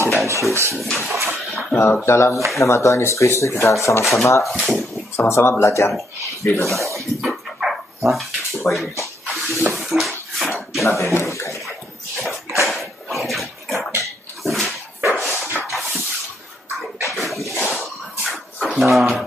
起来学习。 Uh, dalam nama Tuhan Yesus Kristus kita sama-sama sama-sama belajar. Gitu Pak. Hah? Apa ini? Kenapa ini? Nah, 那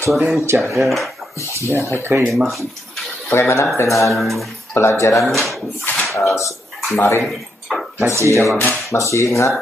昨天讲的怎么样？还可以吗？ Bagaimana dengan pelajaran uh, kemarin? Masih Masih dapat. masih ingat?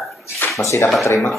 Masih dapat terima?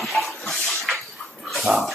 好。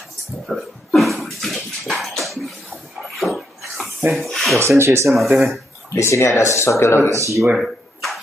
哎，有升学生嘛？对不对？ Di sini ada siswa 有 teologi. 几位？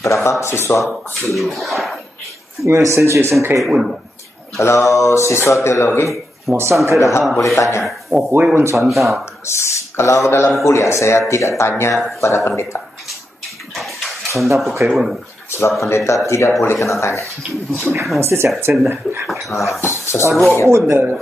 Berapa siswa? 因为升学生可以问的。 Kalau siswa teologi 我上课的 ada hak 话， boleh tanya. 我不会问传道， Kalau dalam kuliah saya tidak tanya pada pendeta. 传道不可以问的。 Sebab pendeta tidak boleh kena tanya. 我是讲真的。 Ah, 啊，如果 sesungguhnya. 问的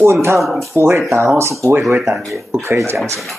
问他不会答，或是不会回答，也不可以讲什么。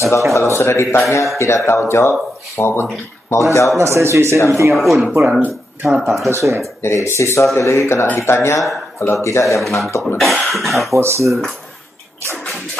Sebab kalau sudah ditanya tidak tahu jawab maupun mau 那 jawab 那升学生一定要问，不然他打瞌睡 Jadi siswa teologi kena ditanya, kalau tidak dia mengantuk nanti. 啊，或是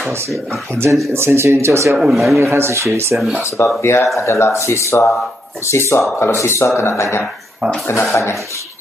或是反正升学生就是要问啊，因为他是学生嘛。 Sebab dia adalah siswa siswa. Kalau siswa kena tanya, Ah. kena tanya.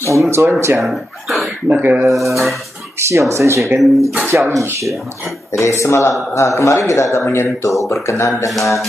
我们昨天讲那个系统神学跟教义学， Jadi semalam ah, kemarin kita ada menyentuh berkenan dengan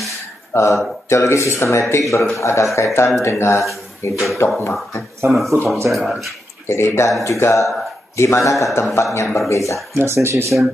ah, teologi sistematik berada kaitan dengan itu dogma. eh. 他们不同在哪里？ Jadi dan juga di manakah tempatnya yang berbeza. 那升学生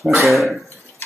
那个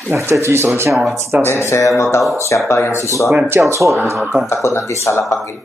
那再举手一下，我知道 Eh, 谁。saya mau tahu siapa yang 不 siswa. 然叫错人怎么办？Takut nanti salah panggil.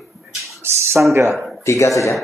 三个，Tiga saja.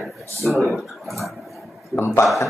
Empat kan?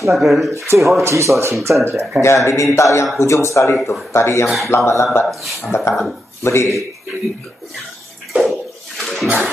那个最后举手，请站起来看。Ya, diminta yang ujung sekali itu. Tadi yang lambat-lambat angkat tangan. Berdiri.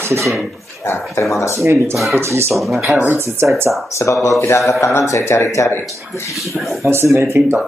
谢谢你，Ya, terima 因 kasih. 为你怎么不举手呢？害我一直在找，Sebab kalau tidak angkat tangan saya cari-cari. 但是没听懂。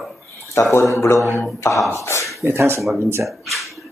大部分不能发好。那他什么名字？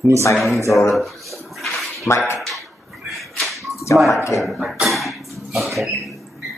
你什么名字？Mike。Mike。OK。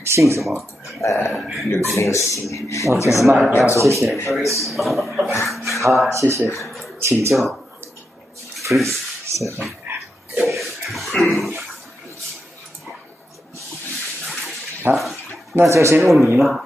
姓什么？呃，刘姓。OK，麦克，谢谢。好，谢谢，请坐。Please，是。好，那就先问你了。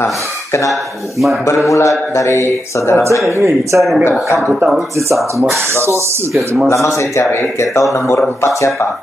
Nah, kena Mike bermula dari 那 saudara 这个 Mike. 因为你在那边我看不到，一直找怎么说四个怎么 Lama saya cari, dia tahu nomor empat siapa.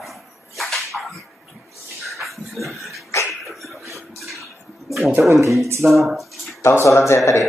我的问题知道吗？ Tahu soalan saya tadi?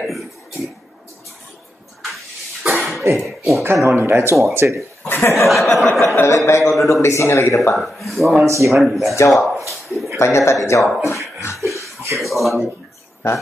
哎，我看好你来坐我这里， Lebih baik kau duduk di sini lagi depan. 我蛮喜欢你的。 Jawab. Tanya tadi, jawab. Hah?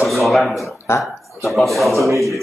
Persoalan Hah? persoalan ini.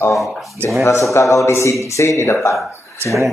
Oh, nggak suka kau di sini, sini depan. 怎么样？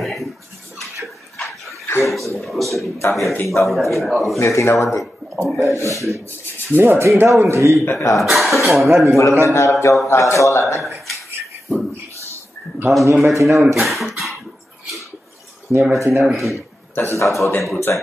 Kami yang tinggal mungkin. Ini tinggal nanti. 没有听到问题 Ah, 哦，那你 belum 有看 dengar jawab ah, soalan eh? 好，你有没有听到问题？你有没有听到问题？但是他昨天不在。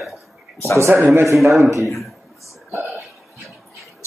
不是，有没有听到问题？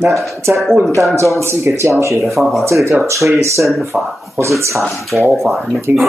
那在问当中是一个教学的方法，这个叫催生法或是产佛法，有没有听过？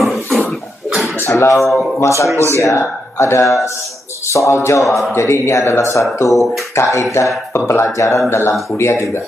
Kalau masa kuliah ada soal jawab, jadi ini adalah satu kaidah pembelajaran dalam kuliah juga.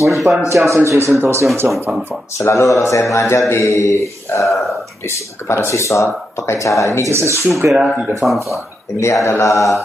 我一般教升学生都是用这种方法， Selalu kalau saya mengajar di, eh, di- kepada siswa pakai cara ini 这 juga. 是苏格拉底的方法。 Ini adalah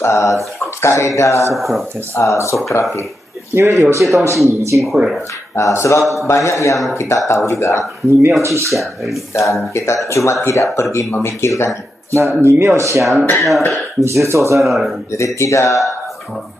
uh, kaidah Socrates. uh, Socrates. 因为有些东西你已经会了，Uh, sebab banyak yang kita tahu juga 你没有去想而已。dan kita cuma tidak pergi memikirkannya. 那你没有想，那你是坐在那里。Jadi tidak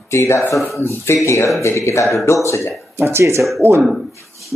tidak fikir, jadi kita duduk saja. 那借着问，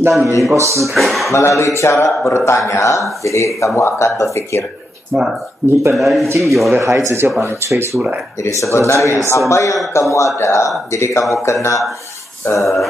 让你能够思考。Melalui cara bertanya, jadi kamu akan berpikir. 那你本来已经有了孩子，就把你催出来。Jadi sebenarnya apa yang kamu ada, jadi kamu kena uh,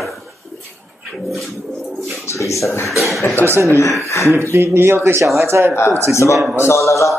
reason. 就是你你你你有个小孩在肚 Ah, 子里面 sebab，seolah-olah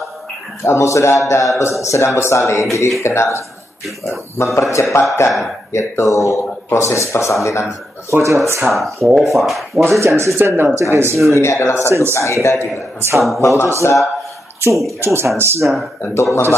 kamu sudah ada bes- sedang bersalin, jadi kena uh, mempercepatkan yaitu proses persalinan. 或者叫产婆法。我是讲是真的，这个是正 kaidah 的。产婆就是助助产士啊就是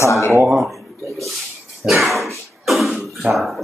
产.婆哈。啊，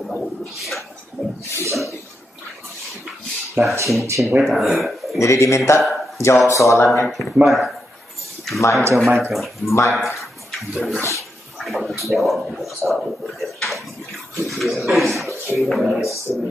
来，请请回答。你的里面答，要说了没？麦，麦就麦就麦。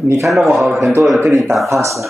你看到我好，很多人跟你打 pass、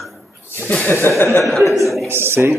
谁？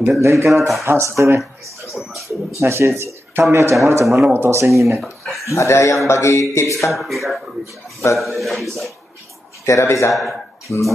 能能跟他打 pass 对不对？那些他没有讲话，怎么那么多声音呢？Ada yang? 不，database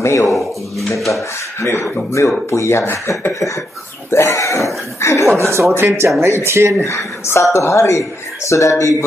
没有，那个，没有，没有不一样。对，我们昨天讲了一天，satu hari sudah di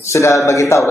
sudah bagi tahu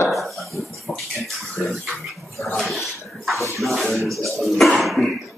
嗯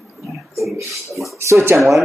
所以讲完，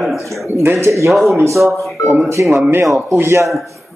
人家以后你说，我们听完没有不一样？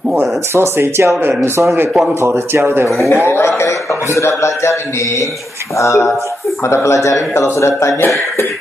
我说谁教的？你说那个光头的教的。 Jadi 我 lain-kali kamu sudah belajar ini uh, mata pelajaran kalau sudah tanya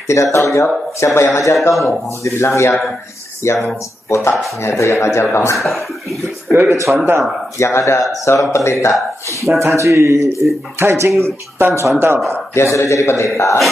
tidak tahu jawab siapa yang ajar kamu? Kamu dibilang yang yang botaknya itu yang ajar kamu. 有一个传道， yang ada seorang pendeta 那他去，呃他已经当传道了， dia sudah jadi pendeta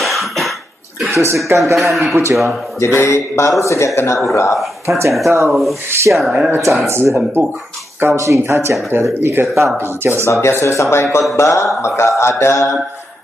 就是刚刚案例不久啊。 jadi baru saja kena urap 他讲到下来，那个长子很不高兴。他讲的一个道理就是， sebab dia sudah sampai khotbah maka ada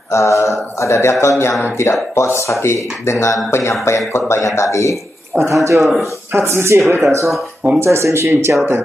uh, ada diakon yang tidak puas hati dengan penyampaian khotbahnya tadi 啊，他就他直接回答说，我们在神学院教的，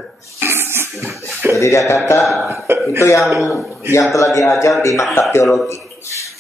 jadi dia kata itu yang yang telah diajar di maktab teologi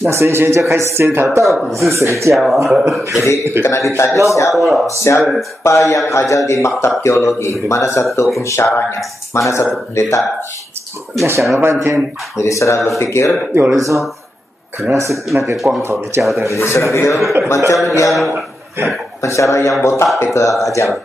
那神学院就开始检讨到底是谁教啊？jadi kena ditanya Lo siapa, betul lah. siapa yang ajar di maktab teologi mana satu pensyarahnya mana satu pendeta 那想了半天，jadi sudah berpikir 有人说可能是那个光头的教的，Sudah gitu, macam yang pensyarah yang botak itu ajar.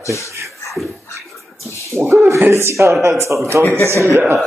我根本没教那种东西啊。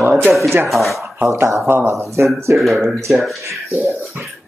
吗？这样比较好好打发嘛，反正就有人教。呃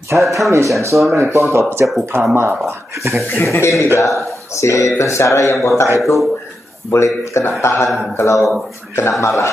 他他们也想说，那个光头比较不怕骂吧。 Mungkin juga si pensyarah yang botak itu boleh kena tahan kalau kena marah.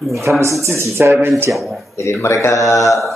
嗯，他们是自己在那边讲啊， Jadi mereka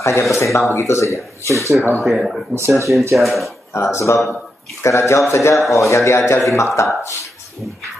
hanya bertimbang begitu saja. 最最方便了。你神学家的 Ah, sebab karena jawab saja, oh yang diajar di maktab.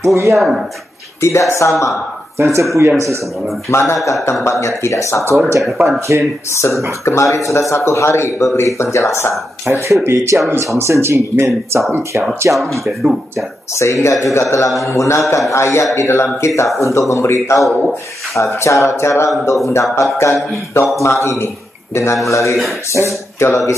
不一样， Tidak sama. 但这不一样是什么呢？ Manakah tempatnya tidak sama? 昨天讲了半天， Se- Kemarin sudah satu hari beri penjelasan. 还特别教义从圣经里面找一条教义的路，这样。 sehingga juga telah menggunakan ayat di dalam kitab untuk memberitahu uh, cara-cara untuk mendapatkan dogma ini dengan melalui sis- teologi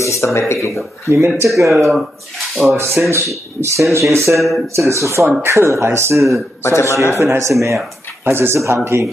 sistematik itu. 你们这个呃神学神学生，这个是算课还是算 Macam mana？学分还是没有？ 还只是旁听？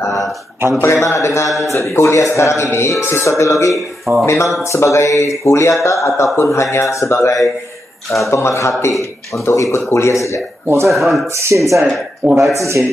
Uh, Pangkil. bagaimana dengan kuliah sekarang ini? Siswa teologi Oh. memang sebagai kuliah kah ataupun hanya sebagai uh, pemerhati untuk ikut kuliah saja? 我在台湾现在我来之前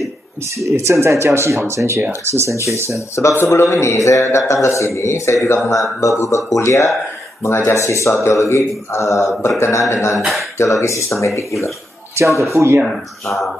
也正在教系统神学啊，是神学生。 Sebab sebelum ini saya datang ke sini, saya juga menga- ber- berkuliah mengajar siswa teologi uh, berkenaan dengan teologi sistematik juga. 教的不一样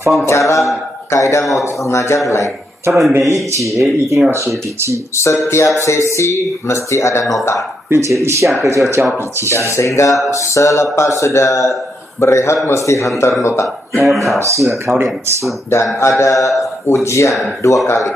cara kaidah mau mengajar lain. 他们每一节一定要写笔记，Setiap sesi mesti ada nota. 并且一下课就要交笔记，Dan sehingga selepas sudah berehat mesti hantar nota. 考试考两次。Dan ada ujian dua kali.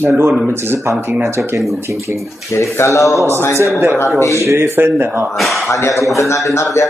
那如果你们只是旁听，那就给你们听听。Jadi kalau 果是 hanya 真的有学分的哈 ah,，hanya kamu dengar-dengar dia,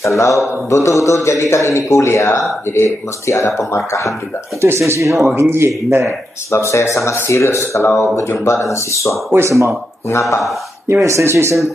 Kalau betul-betul jadikan ini kuliah, jadi mesti ada pemarkahan juga. 对神学生我很严的， Sebab saya sangat serius kalau berjumpa dengan siswa. 为什么？ Mengapa? 因为神学生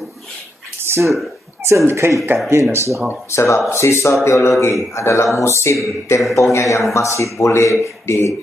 是正可以改变的时候， Sebab siswa teologi adalah musim temponya yang masih boleh di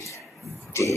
di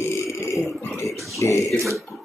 di, di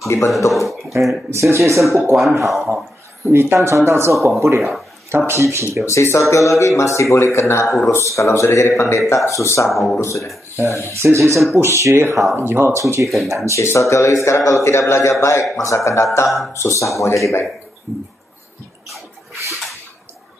dibentuk. 嗯，神学生不管好哈，你当传道之后管不了， 他批评的。谁烧掉了给马西伯利跟他乌鲁斯卡老师的。嗯，生不学好，以后出去很难。谁烧掉了？现在，如果不学好，以后出去很难。苏萨莫这。嗯。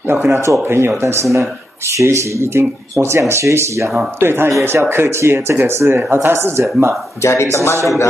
要跟他做朋友，但是呢，学习一定，我讲学习了、啊、哈，对他也是要客气。这个是，啊，他是人嘛，家里是兄弟。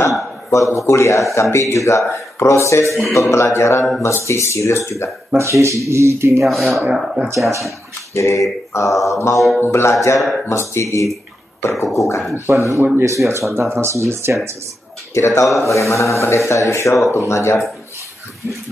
buat kuliah, tapi juga proses pembelajaran mesti serius juga. 那学习一定要要要要加强， Jadi uh, mau belajar mesti diperkukuhkan. 不然你问耶稣要传道，他是不是这样子？ Kita tahu lah bagaimana pendeta Yosua waktu mengajar.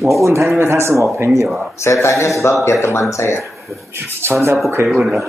我问他，因为他是我朋友啊， Saya tanya sebab dia teman saya. 传道不可以问了。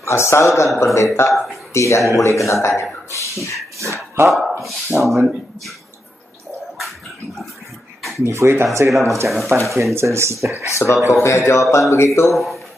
Sebab asalkan pendeta tidak boleh kena tanya. 好，那我们你回答这个让我讲了半天，真是的。 Sebab kau punya jawaban begitu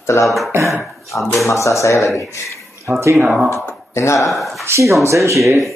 telah ambil masa saya lagi. 好，听好哈。 Dengar, ah? 系统神学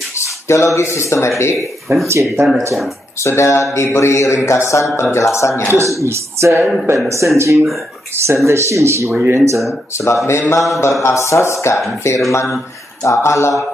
teologi sistematik 很简单的讲， sudah diberi ringkasan penjelasannya. 就是以整本圣经神的信息为原则， Sebab memang berasaskan firman uh, Allah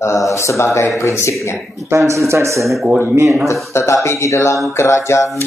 uh, sebagai prinsipnya. 但是在神的国里面呢， Tet- Tetapi di dalam kerajaan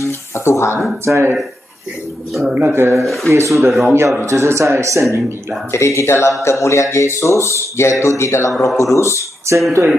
Tuhan, 在呃那个耶稣的荣耀里，就是在圣灵里啦， jadi di dalam kemuliaan Yesus, yaitu di dalam Roh Kudus, 针对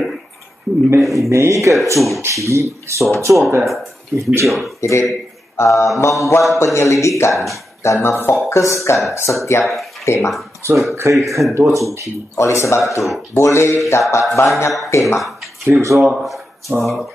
每每一个主题所做的研究，jadi uh, membuat penyelidikan dan memfokuskan setiap tema. 所以可以很多主题，Oleh sebab itu, boleh dapat banyak tema. 比如说呃，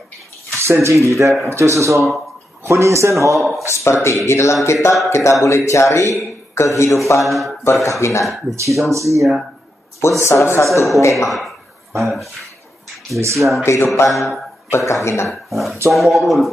圣经里的就是说婚姻生活，Seperti di dalam kitab kita boleh cari kehidupan perkawinan. 其中之一啊，Pun salah satu tema 嗯，也是啊，kehidupan perkawinan 嗯，中末论。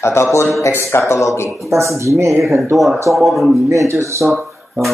ataupun ekskatologi. 但是里面也很多啊，中国论里面就是说，呃，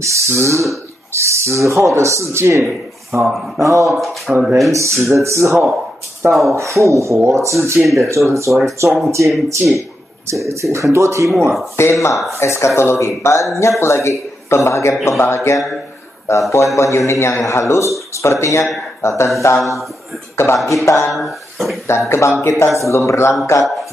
死死后的世界啊，然后呃，人死了之后到复活之间的，就是所谓中间界，这这很多题目啊，Tema eskatologi banyak lagi pembahagian-pembahagian uh, poin-poin unit yang halus sepertinya uh, tentang kebangkitan dan kebangkitan sebelum berangkat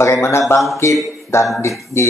bagaimana bangkit dan di, di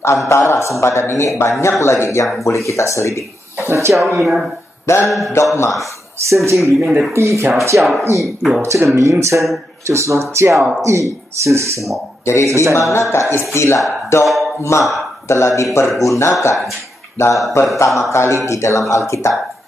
antara sempadan ini banyak lagi yang boleh kita selidiki 那教义呢？ dan dogma 圣经里面的第一条教义有这个名称，就是说教义是什么？ Jadi 是 di 在哪里 manakah istilah dogma telah dipergunakan nah, pertama kali di dalam Alkitab?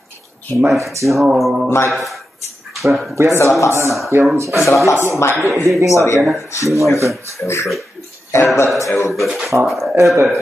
麦克之后， Mike 不不要 Selepas 了，不用 Selepas Mike 另另外一个呢？另外一个。 Albert Albert Albert 好，Albert，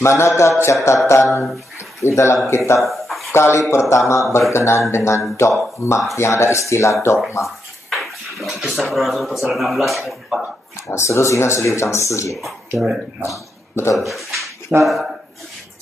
Manakah catatan di dalam kitab kali pertama berkenan dengan dogma yang ada istilah dogma? Kisah Rasul pasal 16 ayat 4. Nah, seterusnya seliu yang seje. 对，好， Betul. 那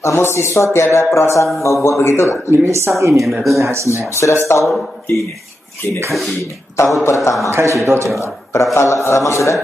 Kamu siswa tiada perasaan mau membuat begitu? Ini ini, Sudah setahun? Tahun pertama. Berapa lama sudah?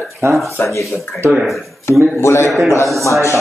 Mulai bulan Maret.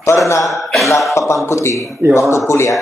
Pernah lap papan putih waktu kuliah?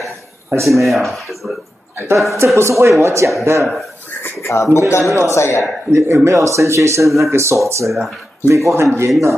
Ah, bukan untuk saya.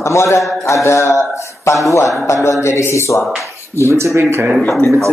Kamu ada ada panduan panduan jadi siswa? 你们这边可能你们这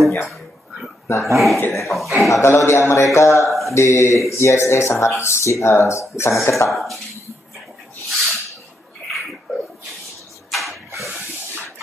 Nah, 理解在后面。 nah, kalau di Amerika di USA sangat si- eh, sangat ketat.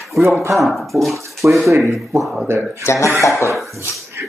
不用怕，不不会对你不好的。 Jangan takut.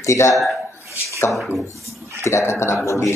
Tidak kamu tidak akan kena bunuh.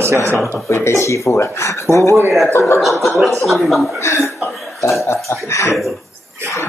笑什么？会被欺负了。不会啦，这个怎么欺负你？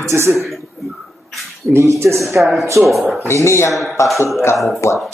只是你这是该做的。Ini yang patut kamu buat.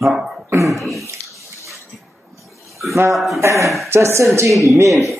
好，那在圣经里面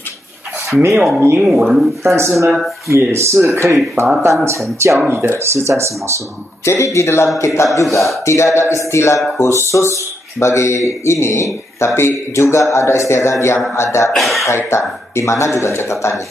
没有明文，但是呢，也是可以把它当成教义的，是在什么时候？Jadi di dalam kitab juga tidak ada istilah khusus bagi ini, tapi juga ada istilah yang ada kaitan. Di mana juga catatannya.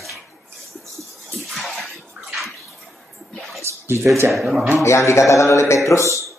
彼得讲的嘛，哈， Yang dikatakan oleh Petrus,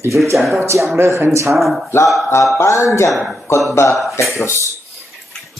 彼得讲到讲的很长 lah ah, panjang khotbah Petrus.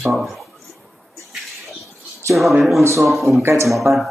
哦。最后人问说：“我们该怎么办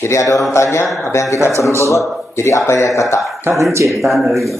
Jadi ada orang tanya apa yang kita perlu buat. Jadi apa yang kata? ？”它很简单而已，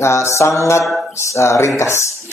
Ah, sangat ah, ringkas.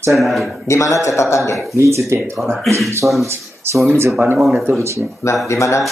在哪里？Di mana catatannya? 你一直点头了，请说你什么名字？把你忘了，对不起。Nah, di mana?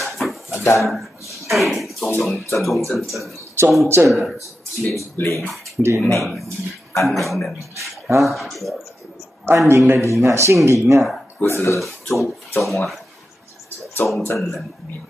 Dan 中正中正。正中正的零林。啊？宁安宁的宁，啊，安宁的宁啊，姓林啊，不是中中啊，中正的宁，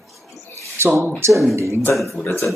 钟正林，政府的政，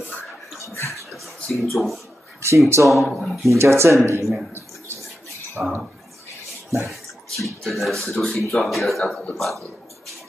姓中姓钟，名叫郑林啊。啊，来，这个《使徒心传》第二章这个八节。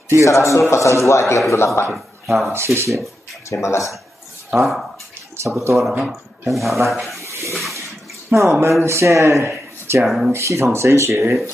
第二章二十八外，第二个二十八。啊，谢谢，谢谢啊，差不多了哈，很好了。那我们现在讲系统神学。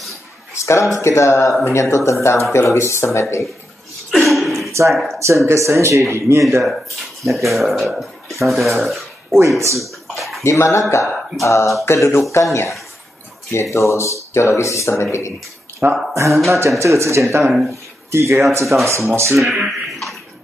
Sekarang kita menyentuh tentang teologi sistematik. 在整个神学里面的那个它的位置。Di manakah uh, kedudukannya yaitu teologi sistematik ini? 啊。那讲这个之前，当然第一个要知道什么是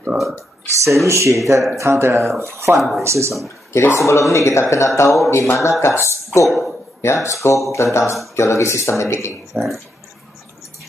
呃神学的它的范围是什么。 Jadi sebelum ini kita kena tahu di manakah skop ya skop tentang teologi sistematik ini. 嗯，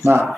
那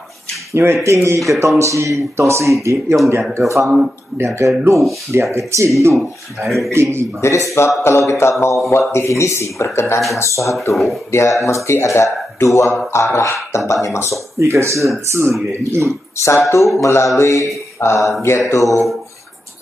因为定义一个东西都是以用两个方、两个路、两个进路来定义嘛。 Jadi sebab kalau kita mau buat definisi berkenaan dengan sesuatu, dia mesti ada dua arah tempatnya masuk. 一个是自源意， Satu melalui uh, yaitu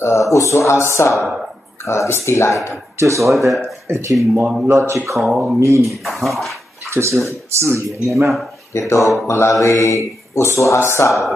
uh, usul asal uh, istilah itu. 就所谓的 etymological meaning 哈，就是字源有没有？ yaitu melalui 我说阿萨，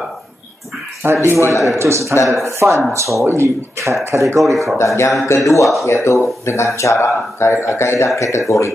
那另外一个就是它的范畴义，categorical。那第二个也都跟它，盖啊盖的 category。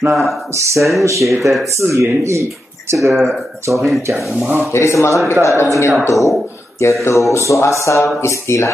那神学的字源义，这个昨天讲了嘛哈，等于马上给大家都念读，也都说阿萨 istilah，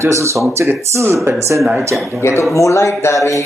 就是从这个字本身来讲，也都 mulai dari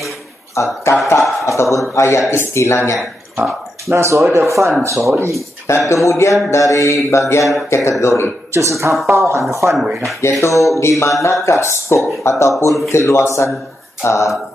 啊 kata ataupun ayat istilahnya。好，那所谓的范畴义。dan kemudian dari bagian kategori 就是它包含的范围了。 yaitu di manakah skop ataupun keluasan uh,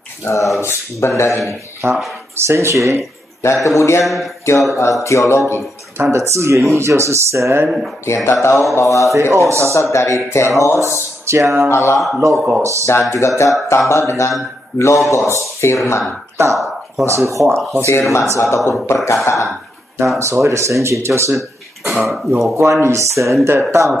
uh, benda ini 好，神学 dan kemudian teo- uh, teologi 它的字源意就是神 kita tahu bahwa Theos. berasal dari theos 加 Allah logos dan juga kita tambah dengan logos firman 道或是话或是 firman 文字 ataupun perkataan 那所谓的神学就是呃有关于神的道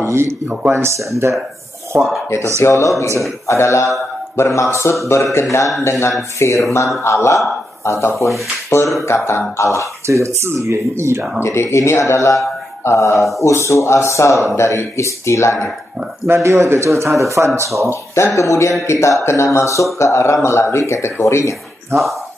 理，有关神的话， yaitu teologi adalah bermaksud berkenan dengan firman Allah ataupun perkataan Allah 这个字源意了哈。 jadi ini adalah uh, usul asal dari istilahnya 呃那另外一个就是它的范畴。 dan kemudian kita kena masuk ke arah melalui kategorinya 好，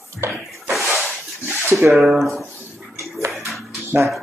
这个 来，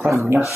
换你了，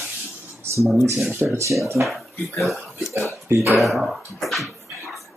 什么名字？对不起啊，的彼得，彼得哈，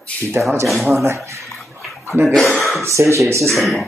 彼得好讲的话，来，那个神学是什么？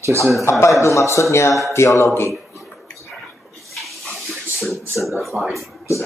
就是他拜读嘛，说呢，theology，神神的话语。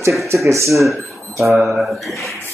这这个是呃，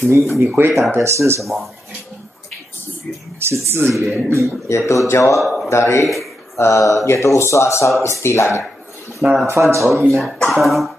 你你回答的是什么？是字源意，也都叫 dari，呃，也都说 asal istilahnya。那范畴义呢？知道吗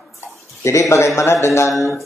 ？Jadi bagaimana dengan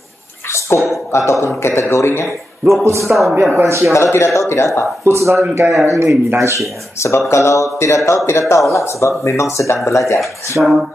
scope ataupun kategorinya? 如果不知道没有关系哦，Kalau tidak tahu tidak apa. 不知道应该啊，因为你来学，Sebab kalau tidak tahu tidak tahulah sebab memang sedang belajar. 知道吗？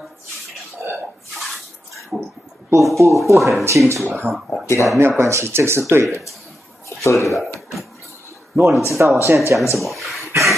不不不很清楚了哈，知道没有关系，这个是对的。Betul juga. 如果你知道我现在讲什么，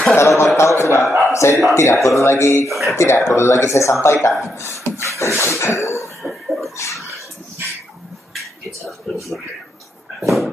Kalau mau tahu sudah saya tidak perlu lagi tidak perlu lagi saya sampaikan.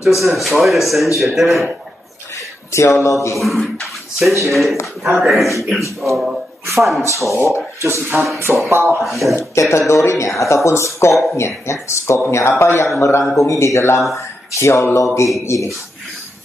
就是所谓的神学，对不对？ Teologi 神学它的呃范畴，就是它所包含的 kategorinya ataupun skopnya ya skopnya apa yang merangkumi di dalam teologi ini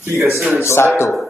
第一个是所 satu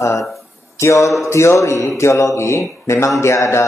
eh, teo- teori teologi memang dia ada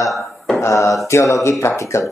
eh, teologi praktikal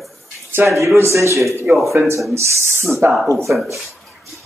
在理论神学又分成四大部分，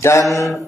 dan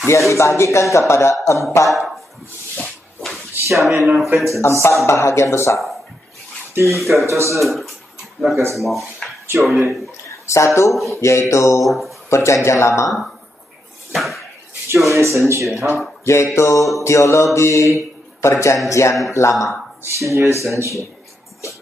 dia dibagikan kepada empat 下面呢分成 empat bahagian besar 第一个就是那个什么旧约， satu yaitu perjanjian lama 旧约神学哈， yaitu teologi perjanjian lama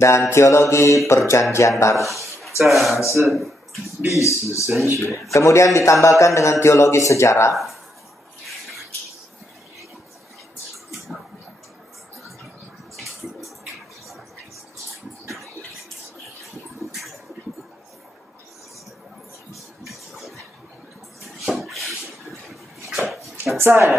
dan teologi perjanjian baru. Kemudian ditambahkan dengan teologi sejarah.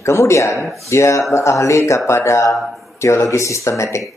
kemudian dia berahli kepada teologi sistematik.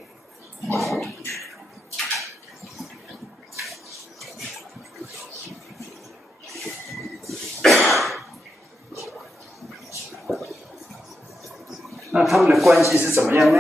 那他们的关系是怎么样呢？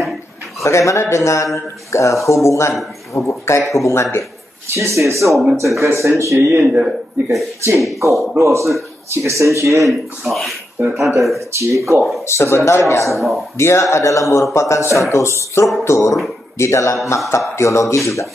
Bagaimana dengan eh, hubungan hubu- kait hubungan dia? 其实也是我们整个神学院的一个建构。如果是 这个神学院啊，呃，它的结构叫什 Sebenarnya 么？ dia adalah merupakan suatu struktur di dalam maktab teologi juga.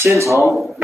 先从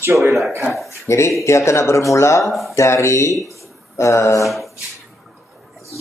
旧约来看， Jadi dia kena bermula dari eh,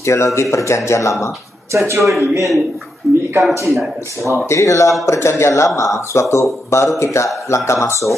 teologi perjanjian lama. 在旧约里面，你一刚进来的时候， Jadi dalam perjanjian lama, sewaktu baru kita langkah masuk,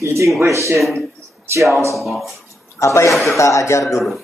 一定会先教什么？ apa yang kita ajar dulu?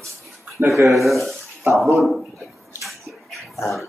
那个导论， Eh,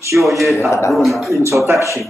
旧约导论啊，introduction，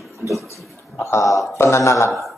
eh, pengenalan.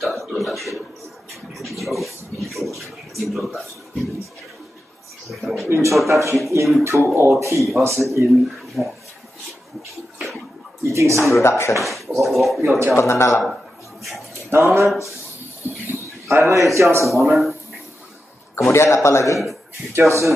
大多大学，印度印度大学， introduction into OT 或是 in，一定是 Introduction, 我我要教， pengenalan. 然后呢，还会教什么呢？ Kemudian apa lagi? 就是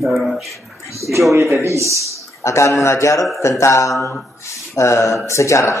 呃就业的历史， Akan mengajar tentang eh, sejarah.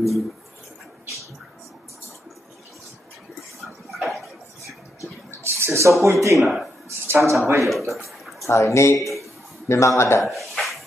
嗯，是说不一定啊，常常会有的 Ah, ini memang ada.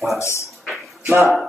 啊。 那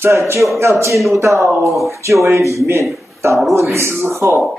在就要进入到就 A 里面导论之后，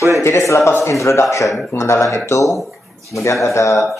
会 Jadi selepas introduction pengenalan itu, kemudian ada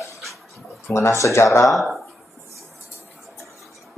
mengenal sejarah,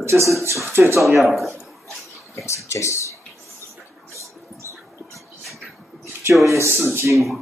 这是最重要的。exegesis. 就业释经。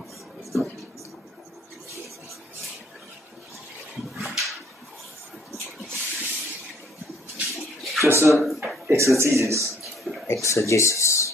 就是 exegesis，exegesis.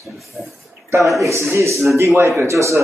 当然 exegesis 的另外一个就是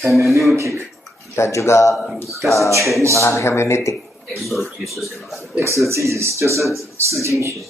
hermeneutic。dan juga Kasih uh, change. mengenal hermeneutik. X 局是什么？ exegesis 就是释经学。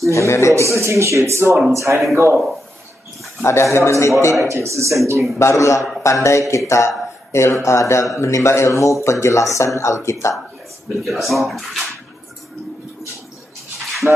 你 Hermeneutic 有释经学之后，你才能够 Ada 要怎么来 hermeneutik 解释圣经。 barulah pandai kita il, ada menimba ilmu penjelasan Alkitab. menjelaskan 哦，那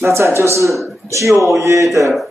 那再就是旧约的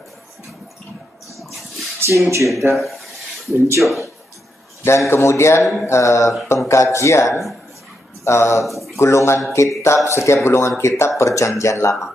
经卷的研究， Dan kemudian eh, pengkajian eh, gulungan kitab setiap gulungan kitab perjanjian lama.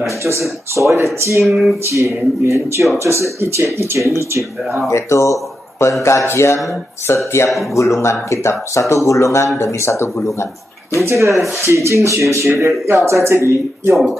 呃，就是所谓的经简研究，就是一卷一卷一卷的哈。 yaitu pengkajian setiap gulungan kitab satu gulungan demi satu gulungan 你这个解经学学的要在这里用，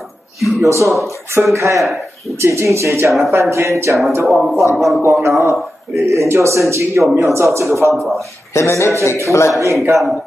有时候分开啊， 解经学讲了半天，讲完就忘忘光光，然后呃研究圣经又没有照这个方法，Hermeneutik 土法炼钢。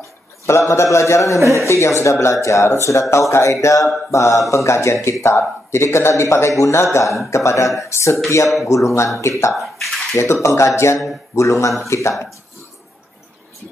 Pel- mata pelajaran hermeneutik yang sudah belajar sudah tahu kaidah uh, pengkajian kitab jadi kena dipakai gunakan kepada setiap gulungan kitab yaitu pengkajian gulungan kitab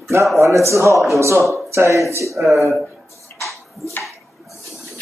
那完了之后，有时候在呃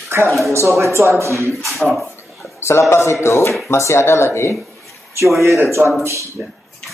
看，有时候会专题啊，Selepas itu masih ada lagi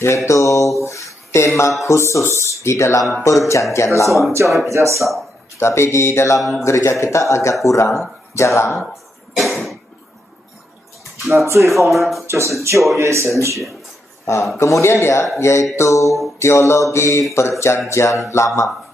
yaitu tema khusus di dalam perjanjian lama. Tapi di dalam gereja kita agak kurang, jarang. Nah, kemudian ya, yaitu teologi perjanjian lama.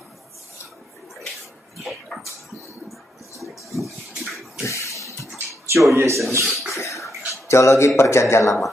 Teologi perjanjian lama. Teologi perjanjian lama.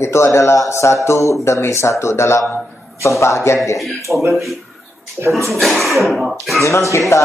Itu adalah satu demi satu dalam pembahagian dia. Memang kita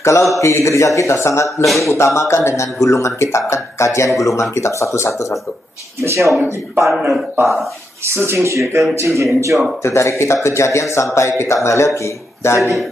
kalau di gereja kita sangat lebih utamakan dengan gulungan kitab kan? Kajian gulungan kitab satu-satu satu. Dari kitab kejadian sampai kitab Malaki dan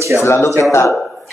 selalu kita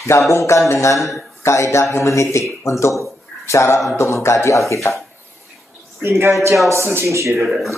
gabungkan dengan kaidah hermeneutik untuk cara untuk mengkaji Alkitab.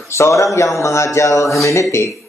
Seorang yang mengajar hermeneutik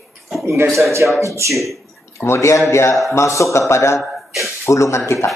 kemudian dia masuk kepada gulungan kita.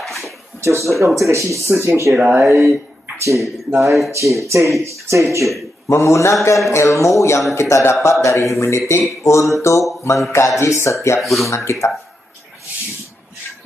Menggunakan ilmu yang kita dapat dari hermeneutik untuk mengkaji setiap gulungan kita.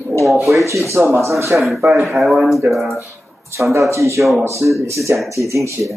我回去之后，马上下礼拜台湾的传道进修，我是也是讲解经学的。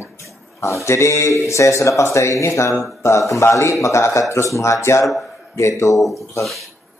Ah, jadi saya selepas dari ini dan uh, kembali maka akan terus mengajar yaitu uh,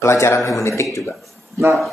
pelajaran hermeneutik juga. 那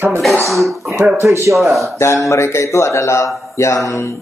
他们都是快要退休了， Dan mereka itu adalah yang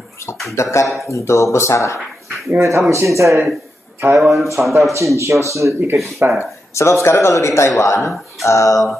dekat untuk bersarah. 因为他们现在台湾传道进修是一个礼拜， Sebab sekarang kalau di Taiwan, uh,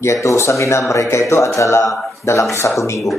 yaitu seminar mereka itu adalah dalam satu minggu.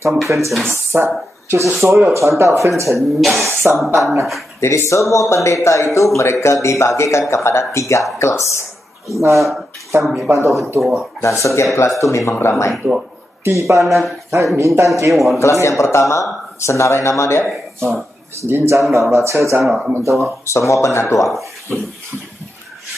他们分成三，就是所有传道分成三班了、 Jadi semua pendeta itu mereka dibagikan kepada tiga kelas. 那他们每班都很多， Dan setiap kelas itu memang 很 ramai. 多。第一班呢，他名单给我， Kelas yang pertama, senarai nama dia, 啊，林长老了、车长老他们都 semua penatua.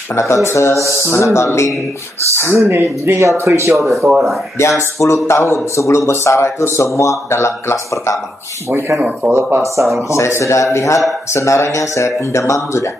Penatua Se, penatua Lin, 十年以内要退休的都要来。 yang 10 tahun sebelum bersarah itu semua dalam kelas pertama. 我一看我头都发烧了。 Saya sudah lihat senarainya, saya pun demam sudah.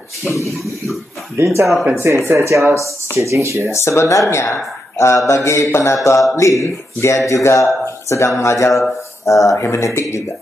林长老本身也是在教解经学的， Sebenarnya uh, bagi penatua Lin, dia juga sedang mengajar uh, hermeneutik juga.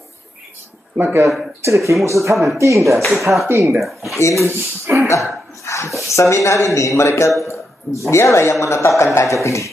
那个这个题目是他们定的，是他定的。 In ah, seminar ini mereka dialah yang menetapkan tajuk ini.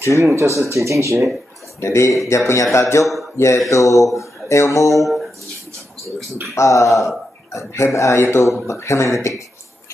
题目就是解经学， Jadi dia punya tajuk yaitu ilmu uh, hem, uh, yaitu hermeneutik.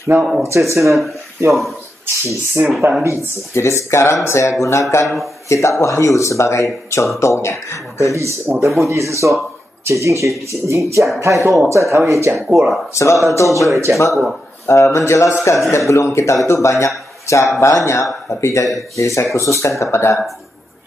那我这次呢用启示录当例子 Jadi sekarang saya gunakan kitab Wahyu sebagai contohnya. 的例子，我的目的是说 解经学已经讲太多，我在台湾也讲过了， Sebab 进 untuk 修也讲 men- 过。 uh, menjelaskan setiap gulung kitab itu banyak ca- banyak tapi jadi, jadi saya khususkan kepada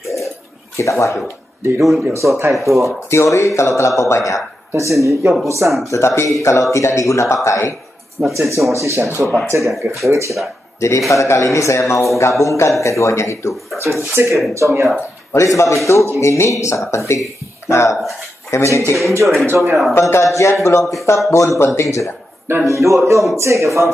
uh, kitab Wahyu. 理论有时候太多， Teori kalau terlampau banyak, 但是你用不上。 tetapi kalau tidak diguna pakai, 那这次我是想说把这两个合起来， jadi pada kali ini saya mau gabungkan keduanya itu. 所以这个很重要， Oleh sebab itu ini sangat penting. Uh, 经 hermeneutik. 研究很重要。 Pengkajian gulung kitab pun penting sudah. 那你如果用这个方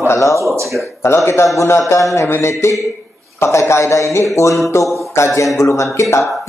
法 Kalau 做这个， kalau kita gunakan hermeneutik pakai kaidah ini untuk kajian gulungan kitab,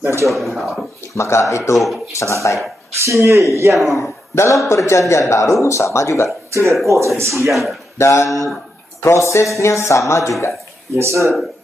那就很好。 maka itu sangat baik. 新约也一样哦， Dalam perjanjian baru sama juga 这个过程是一样的， dan prosesnya sama juga. 也是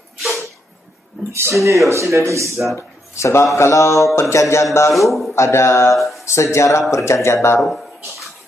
新约有新的历史啊。 Sebab kalau perjanjian baru ada sejarah perjanjian baru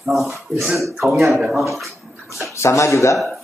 啊，也是同样的啊， sama juga,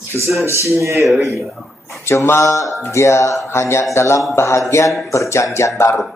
只是新约而已啊。 cuma dia hanya dalam bahagian perjanjian baru.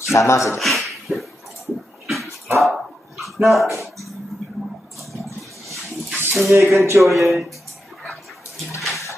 Sama saja. 好，那新约跟旧约，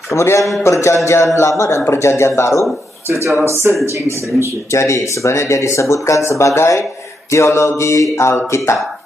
Kemudian perjanjian lama dan perjanjian baru 这叫做圣经神学。 Jadi sebenarnya dia disebutkan sebagai teologi Alkitab.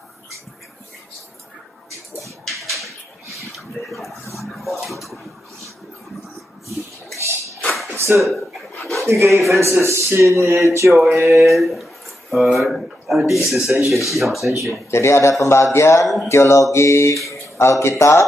是一个一分是新约、旧约，呃呃历史神学、系统神学。 Jadi ada pembagian teologi Alkitab,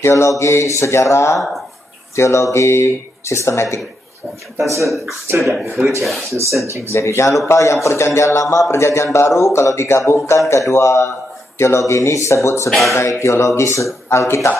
teologi sejarah, teologi sistematik. Jadi jangan lupa yang perjanjian lama, perjanjian baru kalau digabungkan kedua teologi ini sebut sebagai teologi Alkitab.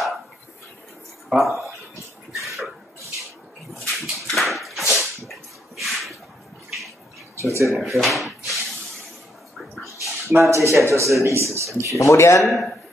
Kemudian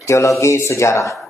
teologi sejarah.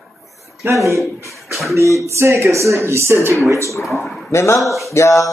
Memang yang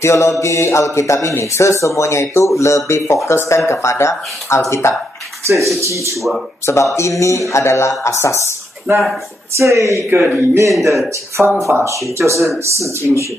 teologi Alkitab ini sesemuanya itu lebih fokuskan kepada Alkitab. Sebab ini adalah asas. Nah,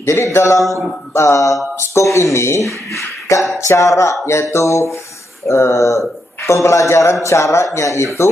Jadi dalam uh, skop ini, cara yaitu uh, pembelajaran caranya itu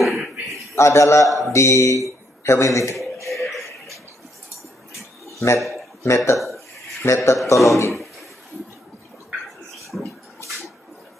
adalah di hermeneutik met method metodologi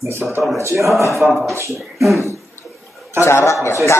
caranya ka,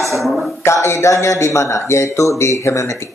kaidahnya di mana? Yaitu di hermeneutik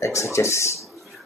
exegesis.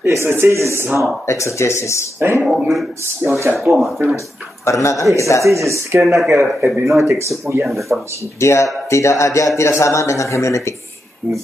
exegesis 哈。 Exegesis. 哎，我们有讲过嘛，对不对 Pernah kan kita？exegesis 跟那个 hermeneutic 是不一样的东西。 dia tidak dia tidak sama dengan hermeneutik. 嗯，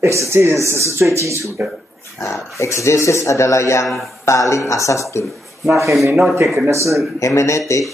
exegesis 是最基础的， Nah, exegesis adalah yang paling asas dulu. 那 hermeneutic 呢是 Hermeneutik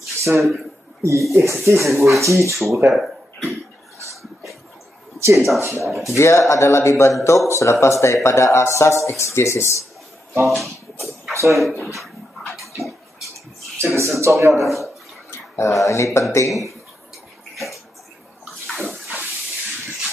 是以 exegesis 为基础的 建造起来的。 dia adalah dibentuk selepas daripada asas exegesis. 啊，所以这个是重要的。 Eh, ini penting.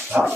好，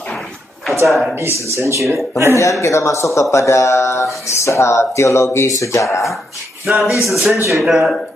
它在历史神学， Kemudian kita masuk kepada eh, teologi sejarah. 那历史神学的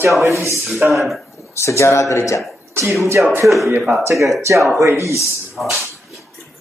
教会历史当然是加拉跟你讲，基督教特别把这个教会历史哈、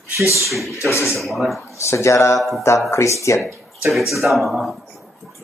，history 就是什么呢？是加拉古当 Christian，这个知道吗？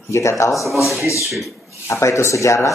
你给他答。什么是 history？Apa itu sejarah？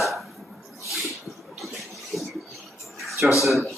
就是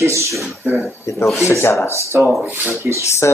history，对 Itu sejarah. story 和 history。 Se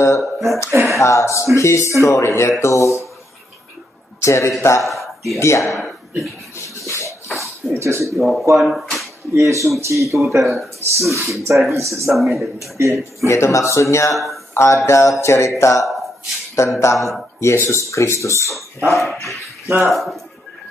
ah, history yaitu cerita dia. 就是有关耶稣基督的事情在历史上面的演变。 Yaitu maksudnya ada cerita tentang Yesus Kristus. 好，那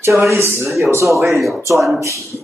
教会历史有时候会有专题，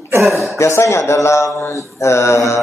Biasanya dalam eh,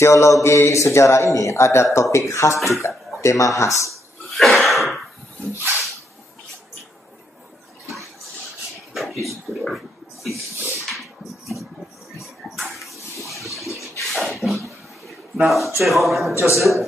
teologi sejarah ini ada topik khas juga, tema khas. History. History. 那最后呢，就是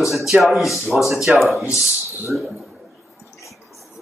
就是教义史或是教理史。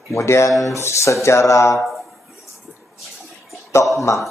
Kemudian secara dogma,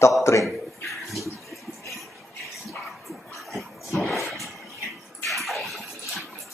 doktrin.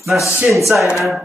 那现在呢？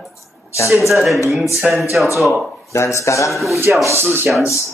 现在的名称叫做 Dan 基 sekarang 督教思想史，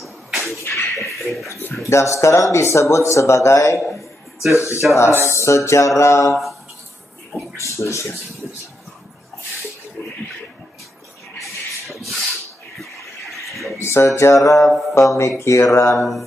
dan sekarang disebut sebagai 这比较 uh, 大。 Sejarah pemikiran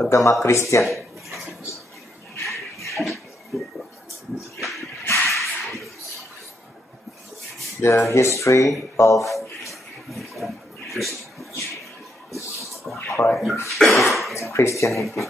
agama Kristen. The history of Christianity.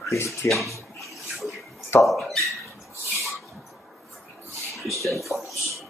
Christian. thought. Christian thoughts.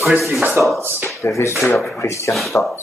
Christian thoughts。 The history of Christian thought.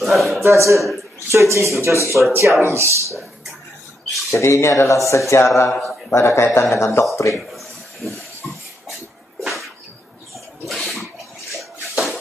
那但是最基础就是说教义史， Jadi ini adalah sejarah pada kaitan dengan doktrin.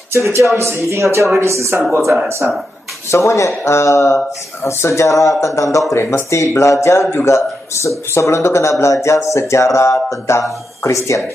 这个教义史一定要教会历史上过再来上。 Semuanya eh, sejarah tentang doktrin mesti belajar juga se- sebelum itu kena belajar sejarah tentang Kristen.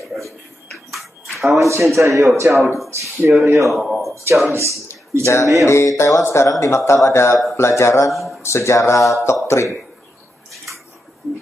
台湾现在也有教，也有也有教义史，以前 Dan 没有。 di Taiwan sekarang di maktab ada pelajaran sejarah doktrin.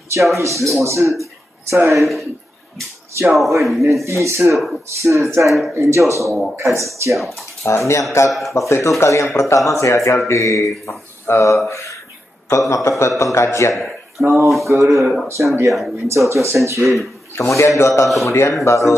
教义史我是在教会里面第一次是在研究所我开始教， Uh, ini yang waktu itu kali yang pertama saya ajar di uh, pengkajian. Kemudian dua tahun kemudian baru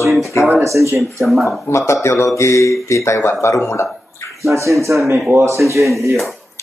Maktab Teologi di Taiwan baru mulai.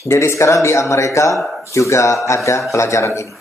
Jadi sekarang di Amerika juga ada pelajaran ini.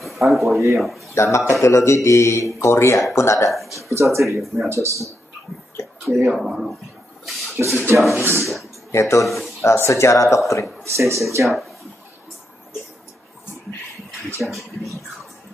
Dan Maktab Teologi di Korea pun ada. 就是教历史，也都呃，史学、doctrine。谁谁教？教，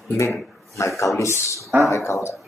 面买高历史啊，买高的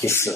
历史。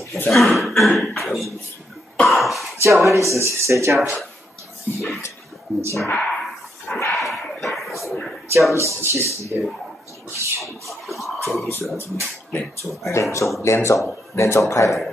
教历史谁教？你教。教历史去谁的？做历史的做。两种，两种，两种派的。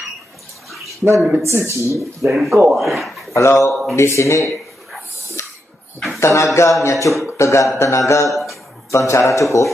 那你们自己能够啊， Kalau di sini tenaganya cukup, tenaga, tenaga pencara cukup.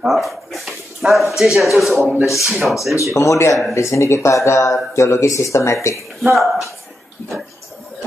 好，那接下来就是我们的系统神学。 Kemudian di sini kita ada teologi sistematik. 那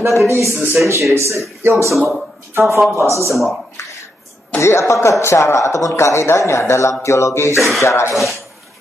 那个历史神学是用什么？它方法是什么？ Jadi apakah cara ataupun kaedahnya dalam teologi sejarah ini?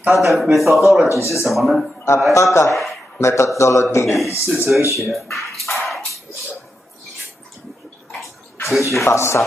它的 methodology 是什么呢？ Apakah metodologinya? 是哲学，哲学。 Falsaf,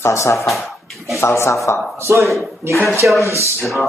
falsafah, falsafah. 所以你看教义史哈，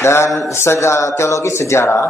Dan sejarah teologi sejarah,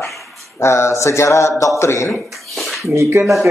eh, sejarah doktrin 你跟那个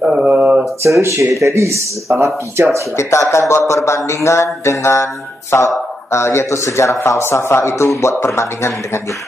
呃哲学的历史把它比较起来， kita akan buat perbandingan dengan fal- eh, yaitu sejarah falsafah itu buat perbandingan dengan itu.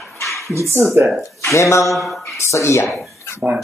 一致的。Memang seiya. 嗯，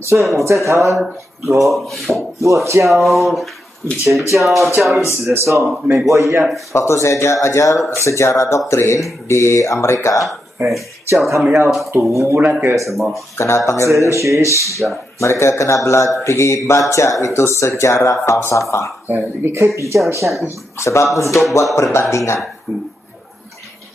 所以我在台湾，我如果教以前教教育史的时候，美国一样，Waktu saya ajar, ajar sejarah doktrin di Amerika, 哎，叫他们要读那个什么哲学史啊，mereka kena bela, pergi baca itu sejarah falsafah. 哎，你可以比较一下，嗯 Sebab untuk buat perbandingan 但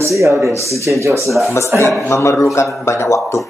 是要有点时间就是了。 mesti memerlukan banyak waktu.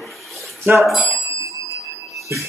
那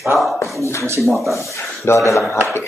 好，我先冒单。 Doa dalam hati.